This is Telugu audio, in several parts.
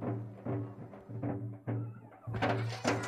Thank you.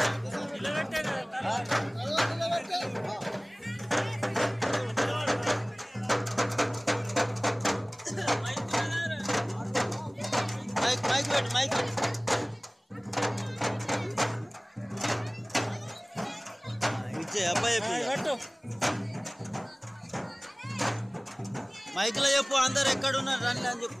మైక్లో చెప్పు అందరు ఎక్కడ ఉన్నారు రండి అని చెప్పు.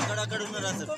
అక్కడక్కడ ఉన్నారు అందరు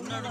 ఉన్నాడు.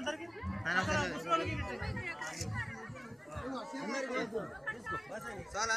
అందరికి చాలా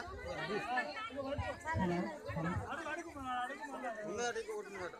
అడుగు అడుగు మన అడుగు మళ్ళా. ఉన్నదట ఇంకొకటి ఉన్నదట.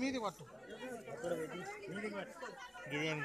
మీది పట్టు ఇదేం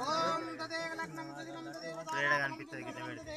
ఓం తదేవ లగ్నం తదిలం తదేవ తేడా కనిపిస్తుంది గిట్ల పెడితే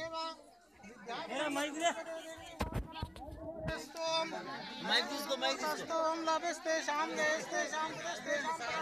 తీసుకో స్తోం లభిస్తే శాం దేస్తే శాం దేస్తే శాం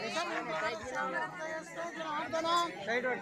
దేశం దేస్తే జనార్దనం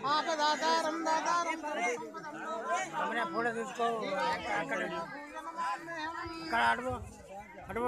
ఆపదాతారం దాతారం ఫోటో తీసుకో. అక్కడ అడుగు అడుగు.